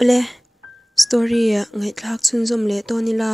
ole story à, ngai thlak chun zum le to nila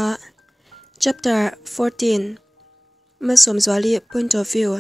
chapter 14 ma som zwali point of view.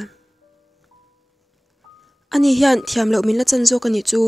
Ani hian thiam lo min la chan zo ka ni chu,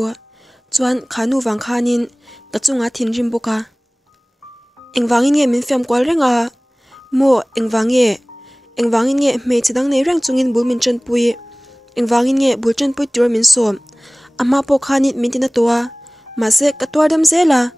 chuan khanu wang khanin ka chunga thin rim boka engwangin nge min fiam kwal renga mo engwange engwangin nge me chidang nei rang chungin bul min chan pui. Engwangin nge bul chan pui tur min som. Ama po khanit min tina towa mà sẽ cả tua đâm dễ là,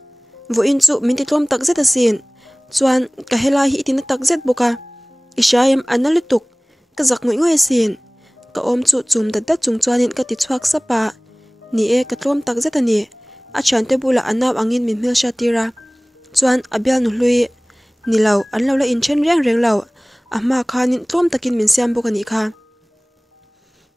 vô in trụ mình thì tôm tắc rất là xin chuan, cả hela hi tin tắc rất boka isha em analituk ka ngồi ngoi ngoi xin ka om chu chum đặt dat chung chuanin ka ti chuak sapa ni e ka tlom rất là ni a chan te bula anaw angin min mil shatira chuan à abial nu hlui ni lo an lo la in chen reng reng lo ama à khanin tlom takin min siam boka ní kha.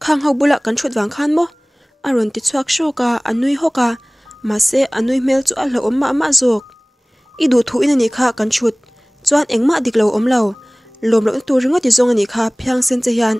Khang ho bula kan thut wang khan mo aron ti chuak shoka anui à hoka mà se anui mel chu a lo om ma ma zok. I du thu in ani kha kan chut chuan engma dik lo om lo. Lom lo tu ringa ti zong ani kha phiang sen che hian.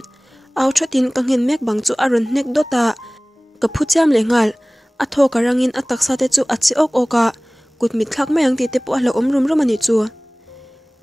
Au thatin ka nghen mek bang chu aron nek dota ka phu cham le ngal. A tho ka rangin a taksa te chu a chi ok oka kut mi thlak mai ang ti te po lo om rum rum ani chu.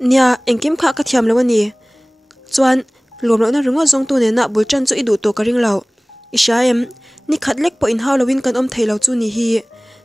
Nia engkim kha ka thiam lo ani. Chuan, lom lo na ringa zong tu ne na bulchan chu i du to ka ring lo. Isha em, ni khatlek po in là win kan om thei lo chu ni hi.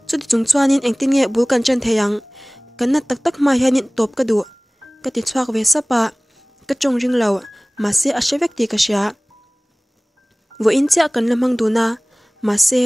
chudi chungchuanin engtin nge bulkan chen theyang kanna tak ma hianin top ka du. Ka ti chuak ve sapa ka chong ring lo ma se a shevek ti ka sha wo in cha kan lamang du na. Ma se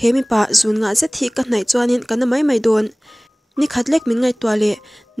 hemi pa zun nga se thi ka nai chuanin kan mai mai don. Ni khatlek min ngai twale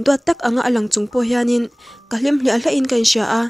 do tak anga alang chung po hianin. Ka hlem hli ala in kan sha a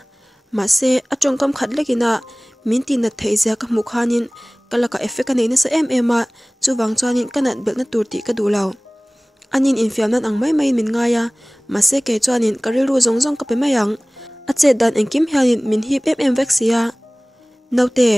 ma se a chongkam khatlekina minti na thei ja ka mukhanin. Kala ka effect ka neina sa em em a chu wang chuanin kanat bel na tur ti ka du lau anin in fiam nan ang mai mai min nga ya ma se ke chuanin karil ru zong zong ka pe mayang a che dan en kim hianin min hi em em vexia note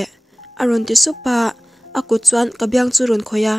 aron ti supa a ku chuan ka byang chu ron khoya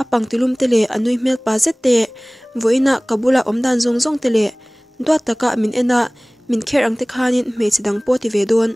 a pang tilum tele anui mel pa zete voina kabula omdan zong zong tele dwa taka min ena min kher ang te khanin me chidang po ti ve don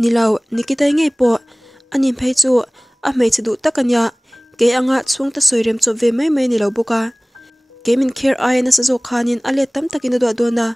nilau nikitai ngay po ani phei chu a mei chu du takanya ke anga chung ta soirem chu ve mai mai ni lo boka ke min kher ai na sa zo khanin ale tam takin do do na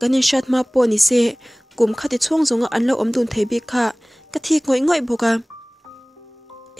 kanin shat ma po ni se kum khati chung zonga an lo om dun thei bi kha ka thi ngoi ngoi boka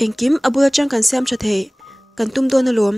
engkim abula chang kan siam cha thei kan tum do na lom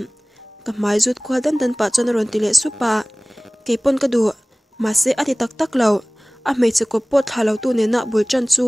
ka mai zut kwa dan dan pa chon ron tile su pa ke pon ka du ma se ati tak tak lo a mei có ko pot thalo tu ne na bul chan chu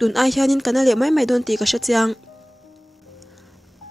tun ai hianin kana le mai mai don ti ka sha chiang.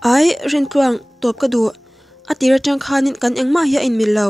Ai rin kluang top ka du atira chang khanin kan engma hi in mil lo.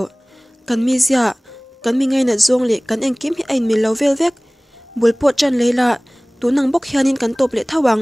Kan mi zia, kan mi ngai na zong le kan eng kim hi in mil lo vel vek. Bul pot chan leila tu nang bok hianin kan top le thawang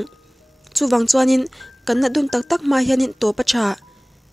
chu wang chuanin, kan na dun tak tak ma hianin to pa cha.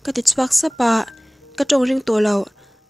Ka ti chuak sa pa, ka tong ring to lo.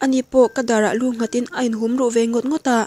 Ani po ka dara lu ngatin ain hum ru ve ngot ngota.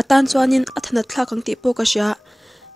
Atan chuanin athana thla kang ti po ka sha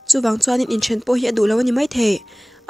chu wang chuanin in ṭhen pawh hi a duh lo ani mai thei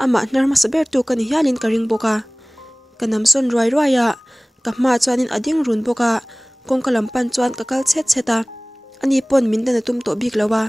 amah hnar sa ber tu kan hi hialin ka ring bawka kanam sawn ruai ruaiah ka hma chuanin a ding run bawka kawngkalam pan chuan ka kal chhet chheta ani pawn min dana tum tawh bik lowa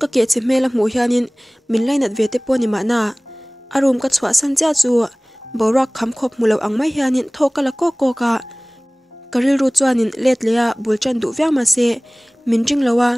ka ke che hmel a hmuh hianin min lainat ve te pawn imah na. A room ka chhuah san cha chu. Borak kham khop mulo ang mai hianin thaw kala ko ko ka. Karil ru chuanin let leya bulchan du vyama se. Minjing lowa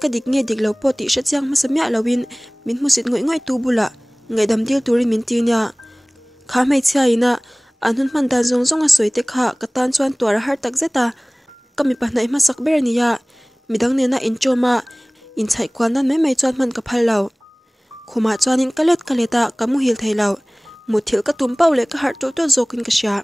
ka dik nge dik lo po ti sha chiang ma samya lawin min mu sit ngoi ngoi tu bula ngai dam dil turin min ti nya kha mai chha ina anun man da zong zong a soi te kha ka tan chuan tuar har tak zeta kami pa nai ma sak ber ni ya. Midang ne na in choma in chai kwan nan mai mai chuan man ka phal lo khuma chuan in kalet kaleta kamu hil thei lo mu thil ka tum pau le ka har to to zokin ka sha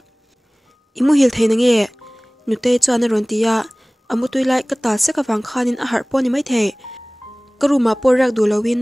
imu hil thei na nge te chuan ron ti ya. amu tui lai ka ta se ka wang khanin a har poni mai the. Ka ruma por rak du lawin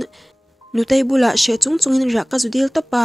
nu tei bula she chung chungin ra ka zudil topa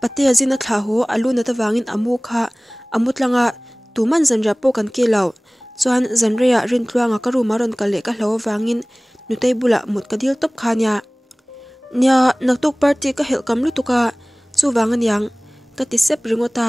pate azina thla ho alu na ta wangin amu kha. Amutlanga tuman zanra po kan ke law chuan zan zanreya rin tluanga ka ruma ron ka le ka hlo wangin nu tei bula mut ka dil top khanya. Nya naktuk party ka hel kam lu lutuka chu wangan yang ka ti sep ringota.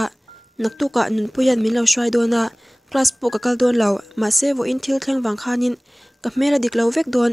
Naktuka nun puyan min lo shwai dona. Class po ka kal don lo ma se vo in thil thleng wang khanin ka mela dik lo vek don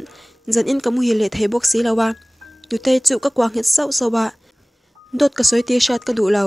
zan in kamu hi le thei box si lawa tu tay chu ka kwang het sau sau ba. Dot ka soi ti shat ka du lo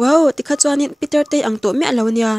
wow ti kha chuanin peter te ang to me lo nia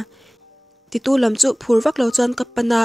ti tu lam chu phur vak lo chuan kapana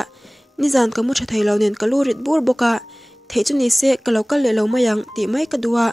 ni zan ka mu tha thei lo nen kalurit bur boka thei chu ni se ka lo kal le lo mayang ti mai ka duwa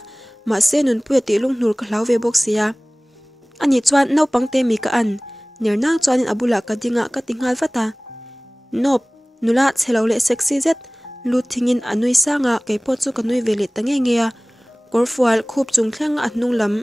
ma se nun pu ti lung nur ka hlaw ve bok sia ani chuan no pangte mi ka an ner nang chuanin abula ka dinga ah ka tingal nụ nop, nula chelo le sexy zet, lu thingin anui sanga ah ke po chu ka nui vele tange nge ah. ya korfual khup chung thleng a hnung lam.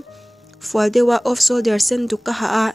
Fual dewa off shoulder sen du ka ha a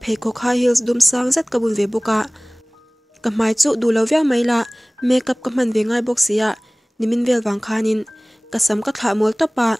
phekok high heels dum sang zet ka về ve boka ka mai chu du lo vya mai la, makeup ka man ve ngai box về nimin vel wang khanin ka sam ka thla mol to nụ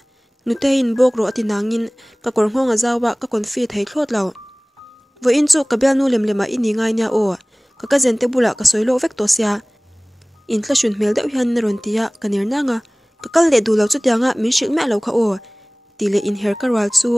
nute in bok ro ati nangin ka kor ngonga zawa ka konfi thei thlot lo vo in chu kabel nu lem lema ini ngai nya o. Ka ka zen te bula ka soilo vek to sia. In tla shun mel deuh hian ron tia ka nanga ka kal le du lo chu tianga, min shil me lo kha o. Ti le in her ka ral chu,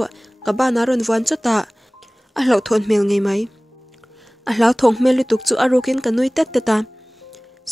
ka ba na ron wan chu ta. A lo thon mel ngei mai. A hlau thong mel lu tuk chu arukin ka nui tet ta.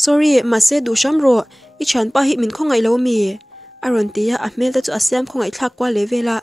Sorry, ma se du sham ro. I chan pa hi min khongai lo mi. Aron tia a mel ta chu asyam khongai thak kwa levela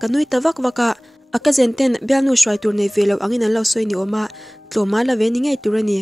ka nui ta vak vaka aka zenten xoay shwai tur nei velo angin an lo soi ni oma. Tloma la ve ni ngai turani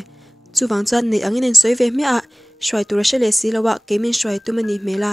chu wang chan nei angin en soi ve me a. Shwai tur shele si lawa kemin shwai tu mani mela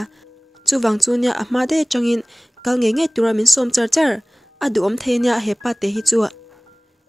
chu wang chu nya a ma de changin kal nge nge tura min som char char. Adu om the nya he pa te hi chu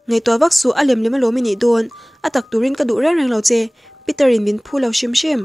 ngai to vak su alem lema lo mini don atak turin ka du reng reng lo che. Peter in min phu lo shim shim.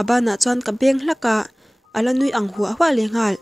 Abana chuan ka beng hlaka ala nui ang hu ahwa le ngal.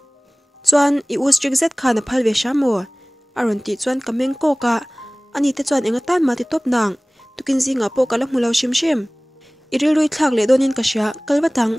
Chuan i u strict z khana phalve shamo aron ti chuan kameng ko ka ah. ani te chuan enga tan ma ti top nang. Tukin zinga po kala mulo shim shim. Iril rui thlak le donin ka sha kalwatang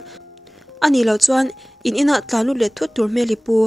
ani lo chuan, in ina tlanu le thu tur me lipu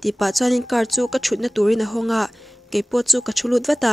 ti pa chuan in kar chu ka thutna turin a honga ah. ke po chu ka chulut wata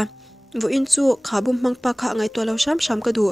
vo in chu khabum mang pa kha ngai to lo sham sham ka du.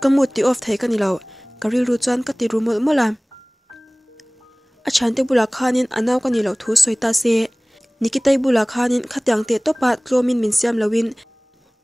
Kamut ti off thai ka ni lo. Karil ru chuan ka ti ru mol mola ah. achante bula khanin anaw ka ni lo thu soita se nikitai bula khanin khatyang te topa tlomin min siam lawin.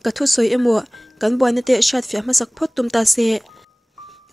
Ka thu soi emo, kan buaina te shat fi ma sak phot tum ta se.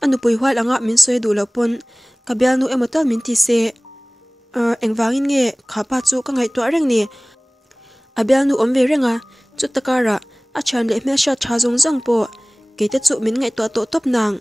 Anu pui hwal anga min soi du lo pon, ka bel nu emo tal min ti se. Engwangin nge khapa chu ka ngai to reng ni abel nu omve renga chu takara a chan le me sha cha zong zong po, ke te chu min ngai to to top nang.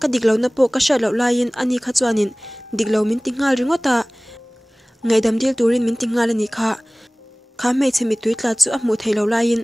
Ka diklo na po ka sha lo lain ani kha chuanin diklo min tingal ringota ngai dam dil turin min tingal ani kha kha me che mi tuitla chu a mu thailo lain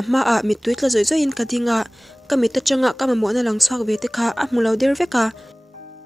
amma a mi tuitla zoi zoi in kadinga ka mi ta changa ka ma mo na lang chak ve te kha a mu lo der ve ka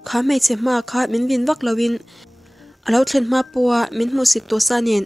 kha viên che ma kha min vin vak lawin alo thlen ma puwa min mu sit to sanin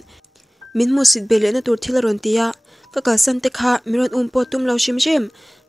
min mu sit bele na tur thila ron tia ka ka san te kha miron um po tum lo shim shim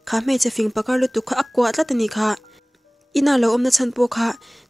kha me che fing pakar lu tu kha akwa atla tani kha ina lo om na chan po kha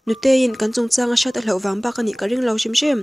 nute in kan chung changa shat a lo wang ba ka ni ka ring lo shim shim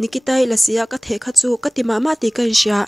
Nikitai lasia ka the kha chu ka ti ma ma ti kan sha.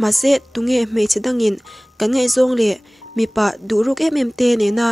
Ma se tunge me che dangin kan ngai zong le. Mi pa duruk em em te ne na.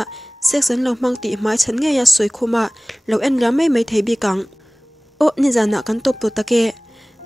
Section lo mang ti mai chan nge ya soi khuma lo en ram mai mai thei bi kang. O ni jana kan top to take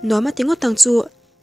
noma tingo tang chu.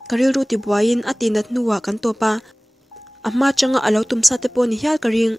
Karil ru ti buain ati nat nuwa kan to pa. Amma changa alo tum sa te po ni hial karing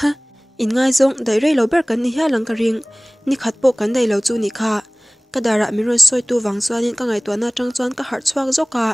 ha in ngai zong dai rei lo ber kan ni hial lang karing ni khat po kan dai lo chu ni kha. kadara mi roi soi tu wang chuanin ka ngai tuana tang chuan ka har chuak zo ka.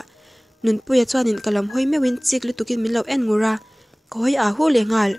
Nun pu puya chuanin kalam hoi me win chik lu tukin min lo en ngura ko hoi a hu le ngal.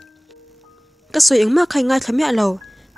Ka soi engma khai ngai thlamia lo.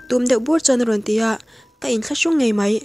Tum de bur chuan ron tia ka in thlashung ngei mai.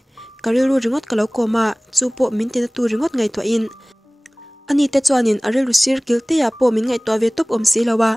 Karilu ringot kalau koma chu po min te tu ringot ngai to in. Ani te chuanin aril kil te ya po min ngai to ve top om si lawa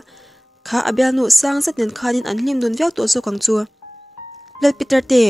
kha abyanu sang sat nen khanin an hlim dun viau to so kang chu. Lel peter te.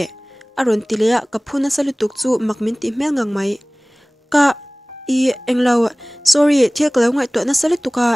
Aron tilea ka phuna salu chu makmin ti mel ngang mai. Ka i englo sorry, thia kalo ngai to na salutuka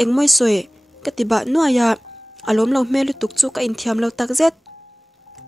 engmoi soi, ka tiba nuaya alom lo mel tuk chu ka in thiam lo tak zet.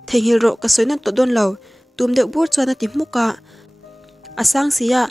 Thengil ro ka soina to don lo tum de bur chuan ati muka asang sia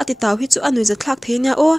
ati taw hi chu anui za thlak theina o.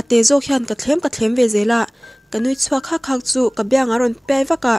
Ate zo khian ka thlem ka thlem ve zela kanui chhuak kha khak chu ka byang aron pe waka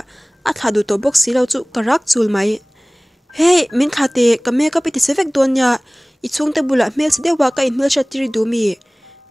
a thadu to box silo chu karak chul mai. เฮ้ยมินคาเตกับแม่ก็ไปติดเซฟกตัวเนี่ยอีช่วงแต่บุละแม่เสด็จว่าก็อินเมื่อชาตีที่ดูมี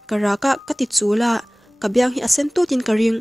กระกะก็ติดสูละกับยังเห็นเซมตัวจินกริง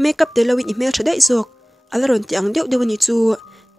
แม่กับเตลวินอีเมลชัดได้สกอัลรอนที่อังเดียวเดวันนี้จู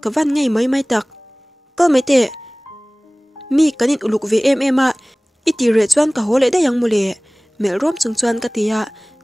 กับวันไงไม่ไม่ตัก ก็ไม่เตะมีกันินอุลุกเวเอ็มเอ็มอะอิติเรจวนกับโฮเลได้ยังมุเลเมลร่วมจงจวนกับตียะ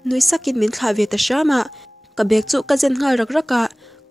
นุยสักกินมินคาเวตชามะกับเบกจูกับเจนงารักรักกะ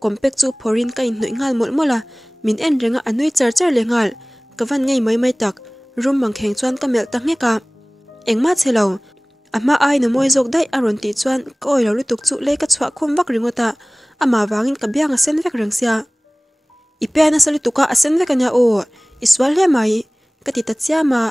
คอมเปกจูพอรินกับอินหน่วยงานหมดมละ min en renga anui char char liền ngal. Ka van ngày mai mai tak. Rum mang kheng chuan ka mel ta nge ka. Engma chelo ama ai na moi jok dai aron ti chuan ko lấy lo lutuk chu le ka chwa khum vak ringota ama wangin ka bianga sen vek rang sia. Ipe na sali tuka asen vek anya o. Iswal le mai. Ka ti ta chiama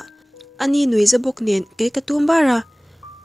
ani nui cái nen ke ka ra.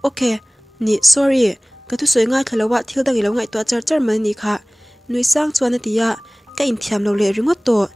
okay ni, sorry. Ka tu soi ngai khalawa thil dang lâu ngai to char char man ni kha. Nui sang chuan atia cái in thiam lo le ringot to.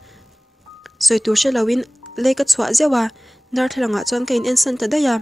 Soi tur she lawin, le ka chwa zewa nar thalanga ah chuan ka in en san ta da ya.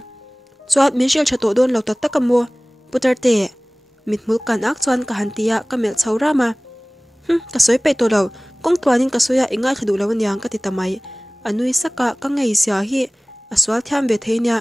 Chuat min shel thato don lo ta takamo putar te, mit mul kan ak chuan ka hantia ka mel chhaura ma. Hm ka soi pe to lo. Kong twanin ka soya ingai khadu lawan yang ka ti tamai anui saka ka ngei sia hi. Aswal thiam ve theina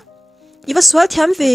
iwa swal thiam ve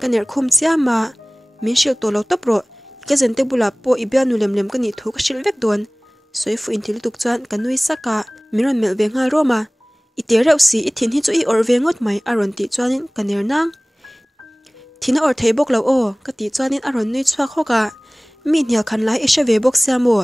kaner khum chia ma. Min shel to lo tapro ke zen te bula po ibya nu lem lem ka ni thuk shil vek don soi fu in til tuk chuan kanui saka miron mel ve nga roma i te reuh si i thin hi chu i or ve ngot mai aron ti chuanin kaner nang. Thina or thei bok lo o ka ti chuanin aron nui chhuak hoka mi khăn khan lai isha ve bok xe mo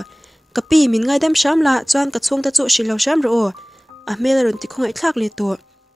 ka pi min ngai dam sham la chuan ka chung ta chu shil lo sham ro o a mel ron ti khongai thlak le to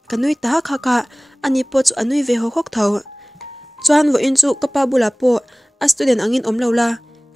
cả, nui ta kha ka ani po chu anui ve ho khok tho chuan vo in chu ka pa bula po. A student angin om lo la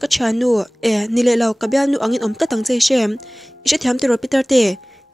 ka chanu e nile lo ka bia nu angin om ka tang chei shem. Isha thiam te ro peter te.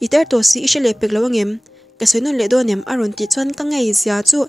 Iter to si isha le pek lo ngem. Ka soinon le do nem, aron ti chuan ka ngai zia chu.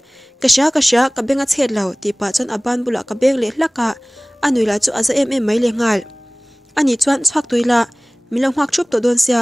Ka sha ka sha, ka benga chet lo. Ti pa chuan aban bula ka beng le hlaka anui la chu aza em em mai le ngal. Ani chuan chhuak toila milang huak chup to don sia.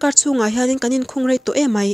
Kar chunga hianin kanin khung rei to e mai.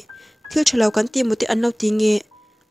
Thil thalo kan ti muti an lo ti nge.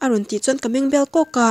Aron ti chuan kameng bel ko ka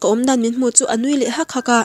ka om dan min mu chu anui le ha kha ka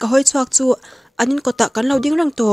ka hoi chuak chu. Anin kota kan lo ding rang to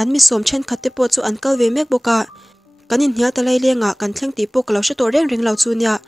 an mi som chen khate po chu an kal ve mek boka kanin hial ta lai lenga kan thleng ti po kalo sha to reng reng lo chu anh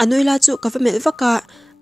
anui la chu ka fa mel vaka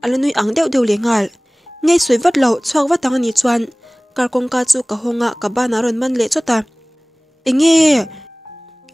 alanui ang deuh deuh le ngal ngei soi vat lo chuak wa tang ni chuan. Kar kong ka chu ka honga ka ba na ron man le chota enge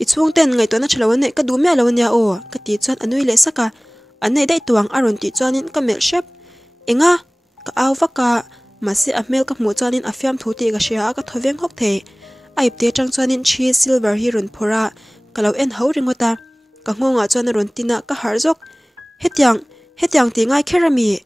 i chung ten ngai to na chalo ne ka du me lo nya o ka ti chuan anui le saka anei dai tuang aron ti chuanin ka mel shep enga ka aw vaka mà masi a mel cho nên chuanin a fiam thu các ka các ka thoveng hốc the ai te cho nên chi silver hi ron phora kalau en ho ringota ka ngonga chuan ron tina ka har jok hetiang hetiang ti ngai kherami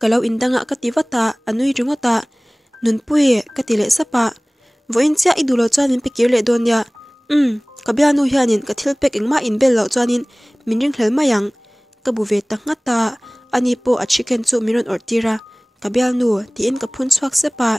kalau indanga ka tiwata anui ringota nun pui ka ti le sapa voin chia idulo chuanin pikir le donya um kabianu hianin ka thil pek engma in bel lo cho nên chuanin minring hlel mayang ka bu ve tak ngata ani po a chicken chu miron ortira kabial nu, ti in ka phun chuak sepa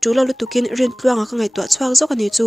chula lu tukin rin tluanga ka ngai to chuak zok ani chu.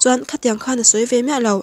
Chuan khatyang khana soi ve me lo.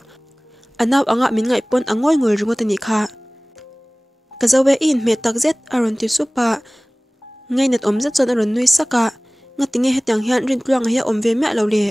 Anaw anga min ngai pon angoi ngoi rungot ani kha. Ka zawe in me tak zet aron ti supa ngai net om zet chon aron nui saka nga tinge hetyang hian rin tluanga hi om ve me lo le.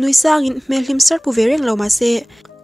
Nui sangin mẹ him sar pu ve reng lo ma se.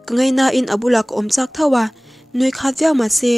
Ka ngai na in abula ko om chak thawa. Nui khat vya ma se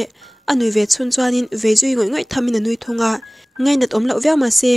a nui ve chun chuanin ve zui ngoi ngoi thamin nui thunga. Ngai nat om lo vya ma se,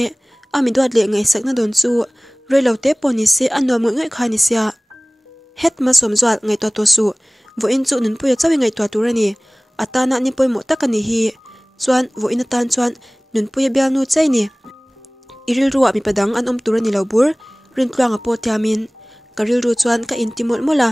ami duat le ngai sakna don chu. Roi lo te poni se anwa ngoi ngoi khani sia. Het ma som zwal ngai to to su. Vo in chu nun puya chawi ngai to turani atana ni poi poimo takani hi. Chuan vo in tan chuan, nun puya bial nu chei ni. Iril ruwa mi padang an om turani lo bur. Rin tlanga po tiamin. Karil ru chuan ka intimol mola.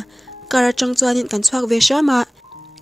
Kara chang chuanin kan chuak ve shama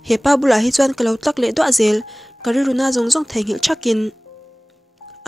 hepa bula hi chuan kalo tlak le do azel karil ru na zong zong thei ngil thakin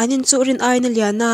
anin chu rin ai na liana,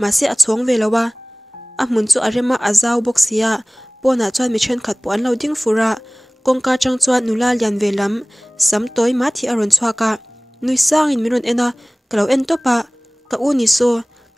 ma se a chhong ve lowa a mun chu arema azau boxia pona ah chuan mi then khat po an lo ding fura kongka chang chuan nula lian ve lam, sam toy ma thi aron chhuaka nui sang in mirun ena kalo en topa ka u ni so,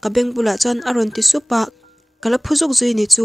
ka beng bula chuan aron ti supa kala phuzuk zui ni chu.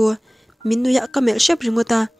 Minu ya kamel shep ringota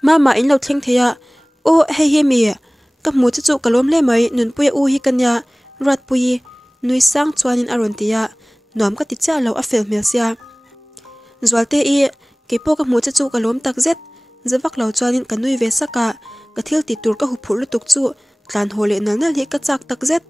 mama in lo thleng theya ô, hay hi mi ka mu chu kalom le mai nun pui u hi kanya rat pui nui sang chuanin aron tia nuam ka ti cha lo a fel mel sia zwalte i ke po ka mu chu kalom tak zet zawak lo chuanin ka nui ve saka ka thil ti tur ka hu phur lutuk chu tlan hole nal nal hi ka chak tak zet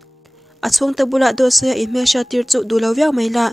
a chung ta bula do se i me sha tir chu du lo vyak mai la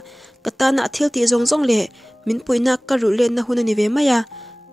ka ta na thil ti zong zong le min puina ka ru le na hun ani ve maya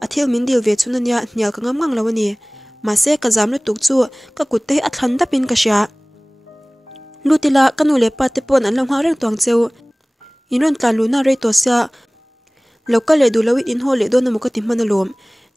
a thil min dil ve chuna nya hnial ka ngam ngang lo ani ma se ka zam lu tuk chu ka kut te a thlan da pin ka sha nô lệ bắt pa bọn anh long lam ha toàn tong cheu inon tàn lu na re to sia local le du lo in ho le do na mu ka núi hắc lom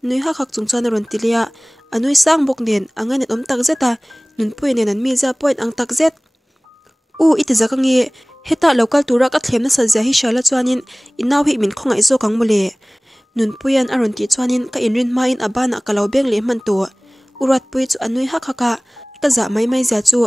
chúng ha khak chung chana ron tilia anui sang bok nen anga net om tak zeta nun pui nen an mi za point ang tắc zet u iti zakangi heta local tura ka thlem na sa ja hi shala chuanin inaw hi min khongai zo kang mole nun puyan aron ti chuanin ka inrin ma in abana kalau beng le man to urat pui chu anui hak haka. Ta za mai mai za chu.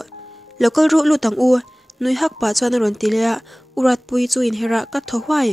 Local ru lu tang u. Nui hak pa chuan ron tilia urat pui chu in hera ka tho hwai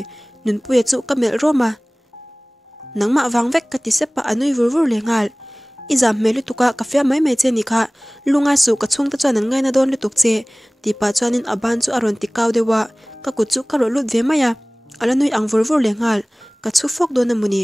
nun pui chu ka mel roma nangma wang vek ka ti sepa anui vur vur le ngal. Izam melu tuka ka fia mai mai che ni kha. Lunga su ka chung ta chuan ngai na don le tuk che. Ti pa chuanin aban chu aron ti kaw dewa. Ka ku chu ka ro lut ve maya. Ala nui ang vur vur le ngal. Ka chu fok do na muni.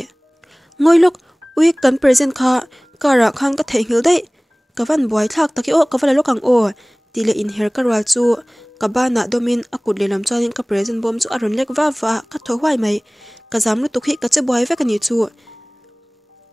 Ngoi lok, ui kan present kha cả rằng khăn ta thể hiểu đấy các văn bói thắc ta kia ô các văn là lúc càng ô tỷ lệ in hair cả rồi chú cả ba nã domin akut lệ làm cho những cái present bom chú aron lek va va các thói hoài mày các giám lúc tục khi các chế bói với các nhị chú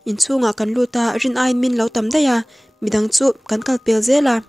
in chú ngã cần lu ta rin ai min lâu tầm đây à mi đang chú cần cắt pel dễ là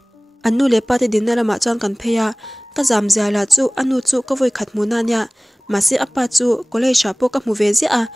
anh nu lệ pate đến nè là mà cho cần phê à cả dám dài là chú anh nu chú có vui khát muốn anh ya mà sẽ apa chú có lẽ shapo các mua về dễ à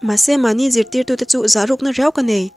mà sẽ mà ni zirtir tu te chú giá rục nó réo cả này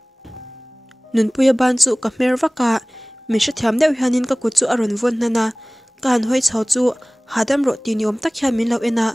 nun puya ban chu ka mer waka mi sha thiam deuh hianin ka ku chu aron von na na. Kan hoi chho chu, hadam ro ti niom tak hian min lo ena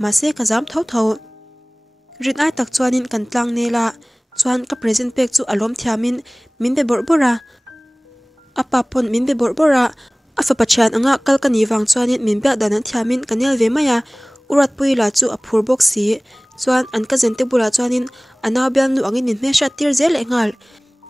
ma se ka zam tho tho rin ai tak chuanin kan tlang ne la. Chuan ka present pek chu alom thiamin min. Be bor bora. Apa pon min be bor bora. Afa pachan anga kal ka ni wang chuanin min bia dan thiamin kanel ve maya urat pui la chu a phur box si. Chuan an ka zente bula chuanin ana nu angin min me sha tir zel engal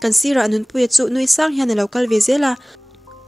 kan sira anun puya chu nui sang hian local vezela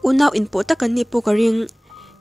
unau in pota kan ni puka ring.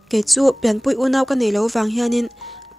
Ke chu pian pui unau ka nei lo wang hianin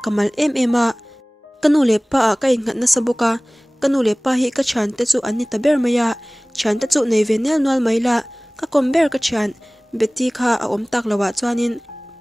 kamal em ema kanu le pa a kai ngat na sabuka kanu le pa hi ka chan te chu ani ta ber maya chan te chu nei ve nel nual maila ka komber ka chan. Beti kha a om tak lawa chuanin.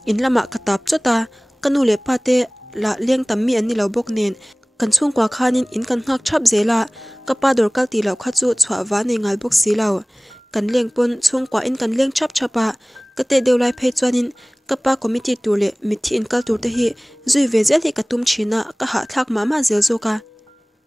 In lama ka tap chota kanu le pa te la leng tam mi ani lo bok nen. Kan chung kwa khanin in kan ngak chap zela ka pa dor kal ti lo kha chu chwa wa nei ngal bok si lo. Kan leng pon chung kwa in kan leng chap chapa ka te deu lai phei chuanin, ka pa committee tur le mithi in kal tur te hi. Zui ve zel hi ka tum china ka ha thak ma ma zel zo ka.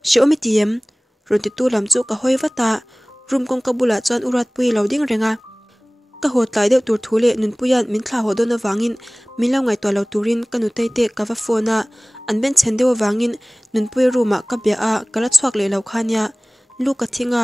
Xiaomi tiem ronti tu lam chu ka hoi wata room kong kabula chuan urat pui lo ding renga ka ho tlai deuh tur thule nun puyan min thla ho do na wangin milaw ngai to lo turin kanu teite ka va phone an ben chen deuh wangin nun pui ruma ka bia a kala chhuak le lo khania lu ka thinga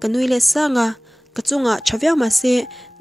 kanui le sanga ka chunga ah thaviang ma se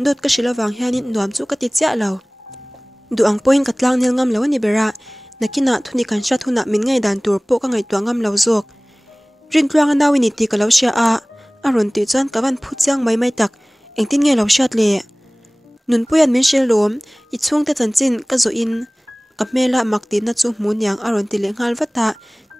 dot ka shila wang hianin nuam chu ka ti cha lo. Du ang point ka tlang nel ngam lo ni bera. Nakina ah thuni kan sha thuna min ngai dan tur po ka ngai to ngam lo zok rin tlang na wini ti ka lo sha a. Aron ti chan ka van phu chang mai mai tak. Engtin nge lo shat le nun puyan min shil lom i chung te chan chin ka zo in ka kamela makti na chu mun yang aron ti le ngal wata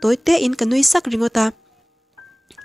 toite in ka nui sak ringota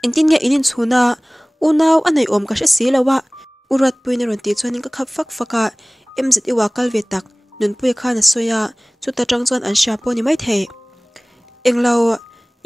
entin ya inin chuna unaw anai om ka she silawa urat puin ron ti chuan in ka khap fak faka emzit iwa kal ve tak. Nun pui khana soya chu ta tang chuan an sha po ni mai the englo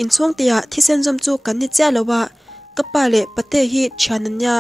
in chuang tia thisen zom chu kan ni cha lawa ka pa le pate hi chananya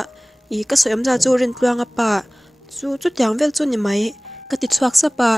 i ka soyam za chu rin tluanga pa. Chu chu tiang vel chu ni mai ka ti chuak sa pa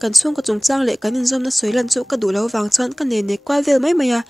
kan chung ka chung chang le kan in zom na soilan chu ka du lo wang chuan ka ne ne kwal vel mai maya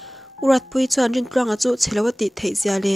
urat pui chuan rin tluanga chu chelawati thei zia le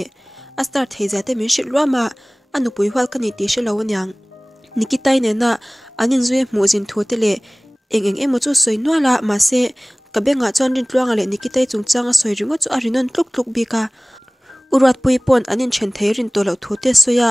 a start thei zia te min shil ruama anu pui hwal ka ni ti she lo nyang nikitai ne na anin zui mu jin thu te le eng eng emo chu soi nuala ma se ka benga chuan rin tluanga le nikitai chung changa soi ringo chu arinon tluk tluk bika urat pui pon anin chen thei rin to lo thu te soya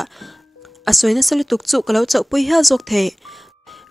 a soina sali tuk chu kalau chau pui ha zok thei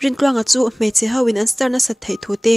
rin tluanga chu me che hawin an star na sa thei thu te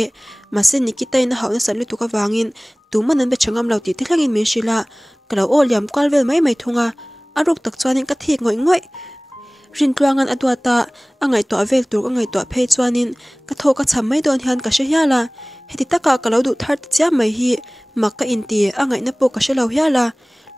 ma se nikitai na hawna sali tuka wangin tuman an be changam lo ti te hlangin min shila kalau ol yam kwalvel mai mai thunga aruk tak chuanin ka thik ngoi ngoi rin tluangan adwa ta angai to avel tur angai to phei chuanin ka tho ka cham mai don hian ka she hiala heti taka ka lo du thar cha mai hi makka in ti angai na po ka she lo hiala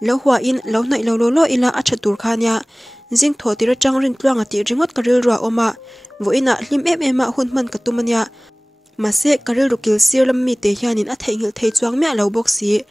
lo hwa in lo nai lo lo lo ila a thatur khania jing tho tira chang rin tluanga ati ringot ka ril ra oma ah. vo ina hlim em em ema hun man ka tumania mase karil rukil sir lam mi te hianin a theihil thei chuang me lo box si.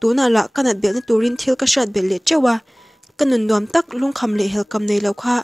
Tuna la kanat bel na turin thil ka shat bel le chewa ah. kanun nun tak lung kham le hel kam nei lo kha.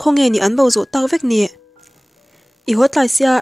Khonge ni an bo zo tak vek ni. I hot lai sia,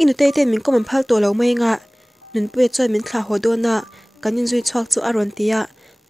inu te te min kom phal to lo mai nga. Nun pu choi min thla ho do na. Kanin zui chhuak chu aron tia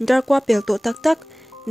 dar kwa pel to tak tak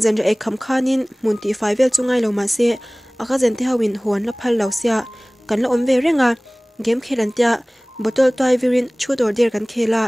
zen re kham khanin mun ti fai vel chungai lo ma se aka zen te hawin, huan la phal lo sia, kan la om ve renga game khelan tia bottle toy virin, chu dor der kan khela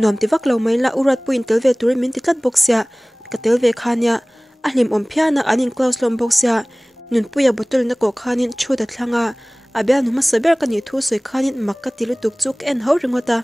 nom ti vak lo mai la urat puin tel ve tur min ti tlat box sia, ka tel ve khania a hlim om phia na anin close lom box sia, nun puya bottle na ko khanin chu da thlanga abia nu ma saber ka ni thu soi khanin makka tilu tuk chuk en ho ringota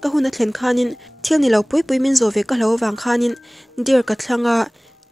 ka huna thlen khanin thil ni lo pui pui min zo ve ka lo wang khanin dir ka thlanga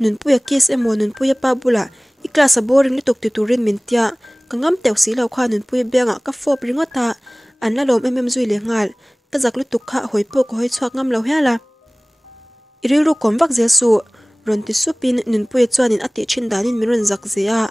nun puya kes emo nun puya pa bula i class a boring ni tuk ti turin min tia ka ngam tew si lo kha nun puya benga ka fop ringota an la lom em em zui le ngal ka zak lu tuk kha hoi po ko hoi chhuak ngam lo hala iril ru kom vak je su ron ti supin nun puya chuanin ate chin danin mi ron zak zia a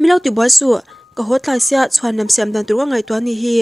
milau ti boy su ka hot lai sia chuan nam siam dan turwa ngai tuani hi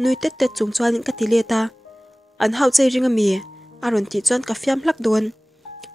nui tet tet chung chuanin ka ti le ta an hau chei ringa mi aron ti chuan ka fiam hlak don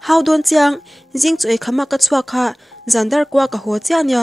hau don chiang jing chu e khama ka chua kha zandar kwa ka ho chian ya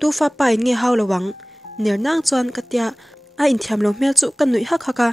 tu fa pa in nge hau lawang ner nang chuan ka tia a in thiam lo mel chu kan nui hak haka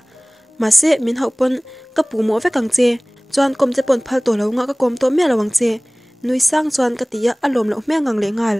ma se min hau pon ka pu mo ve kang che chuan kom che pon phal to lo nga ka kom to me lawang che nui sang chuan ka tia alom lo me ngang le ngal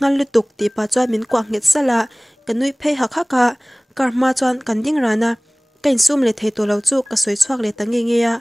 ngal lu tuk ti pa chuan min kwa nget sala kan nui phei hak haka karma chuan kan ding rana kain sum le thei to lo chu ka soi chuak le tangi nge ya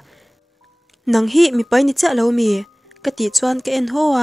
นังฮีมีไปนิจะเรามีกติจวนก็เอ็นหัว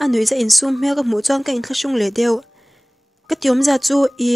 อันหนุ่ยจะอินซุ่มเมลกับหมูจวนก็อินข้าชุงเลเดียวกติยมจะจูอี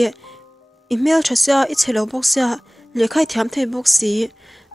อีเมลชั่วสยาอิเชลบุกเสียเลขาถามเทบุกสี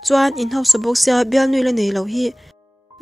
จวนอินเฮาสบุกเสียเบียนุ่ยละในเราฮี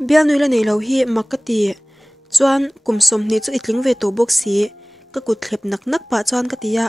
เบียนุ่ยละในเราฮีมักกติจวนกลุ่มสมนี้จะอิดลิงเวตัวบุกสีก็กุดเข็บนักนักปะจวนกติยะ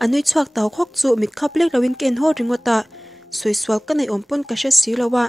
อันนุ่ยชวกเต่าคอกจูมิดขับเล็กเราวินเกนหัวถึงว่าตาสวยสวยก็ในอมปนกระเชสีละวว่า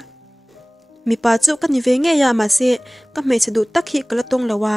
mi pa chu ka ni ve nge ya ma se, ka me che du tak hi kala tong lawa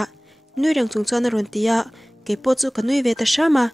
nui rang chung chuan ron tia ke po chu ka nui ve ta shama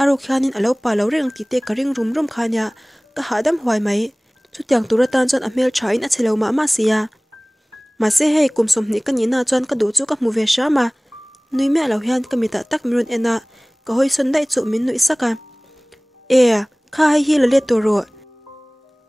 aro khanin alo pa lo reng ti te ka ring rum rum khanya ka hadam huai mai. Chu tiang tura tan chuan amel thain a chelo ma ma sia ma se hei kum som ni kan ni na chuan ka du chu ka mu ve shama nui me lo hian ka mi ta tak mirun ena ka hoi son dai chu min nui saka e kha hi la le to ro.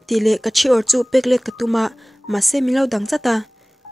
Ti le ka chi or chu pek le ka tuma mà xe mi lo dang chata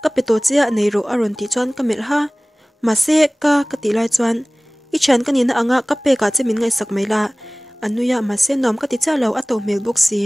ka pe to chia nei ro aron ti chuan ka mel ha? Ma se ka ka ti lai chuan i chan ka ni na anga ka pe ka che min ngai sak mai la anuya ma se nom ka ti cha lo a to mel box si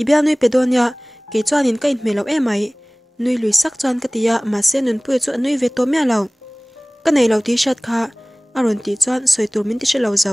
i nuôi nui pe donia ke chuan in ka in melo e mai nui lui sak chuan ka tia ma se nun pu chu nui ve to me lo ka nei lo ti shat kha aron ti chuan soi tur min ti she lo zo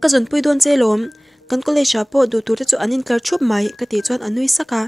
ka zon pui don che lom kan college a po du tur chu anin kar chup mai ka ti chuan anui saka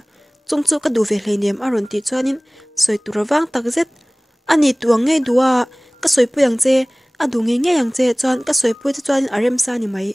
chung chu ka du ve hlei nem aron ti chuanin soi tur wang tak zet ani tuang nge duwa ka soi pu yang che a du nge nge yang che chuan ka soi pu chu chuan arem sa ni mai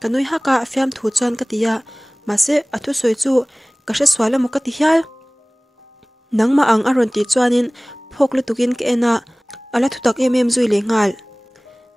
kanui ha ka fiam thu chuan ka tia ma se athu soi chu ka she swala mo ka ti hial nang ma ang aron ti chuanin phok lu tukin ke ena ala thu tak em em zui le ngal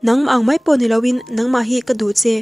nang ma ang mai po ni lawin nang ma hi ka du che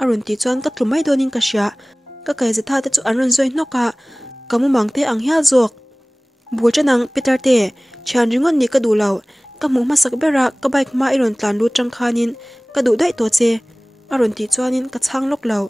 aron ti chuan ka tlumai donin ka sha ka kai za tha te chu anron zoi noka kamu mangte ang hia zok bul chanang peter te chan ringon ni ka du law ka mu ma sak bera ka bike ma iron tlan lu tang khanin ka du dai to che arun ti chuanin ka chang lok law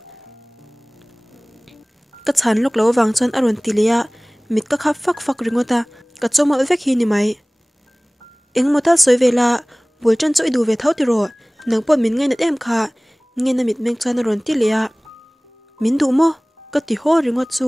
ka chan lok lo wang chuan arun ti lia mit ka khap fak fak ringota ka choma vek hi ni mai eng motal soi vela bul chan chu idu ve thau ti ro nang po min ngai na em kha nge na mit meng chan ron ti lia min du mo ka ti ho ringo chu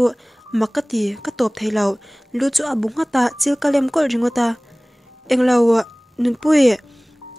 มักกะตีก็ตบไทยเราลูจูอาบุงตาจิลกะเลมกอลริงตาเองเราอะนุนปุ้ย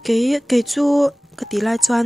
เกยเกยจูกะตีไล่จวน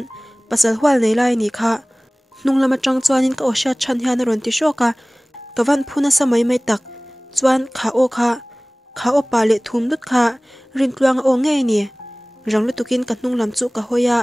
ปัสสาวะในไล่นี่ค่ะนุ่งละมาจังจวนนินก็อชาชันเฮานรนติโชกะตะวันพูนสมัยไม่ตักจวนขาโอค่ะขาโอปาเลทุมดุดค่ะรินกลางโอเงนี่รังลุตุกินกันนุ่งลำจุกะหอยะ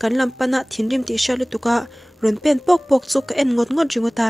กันลำปนะทินริมติชาลุตุกะรนเป็นปอกปอกจุกะเอ็นงดงดจิงตา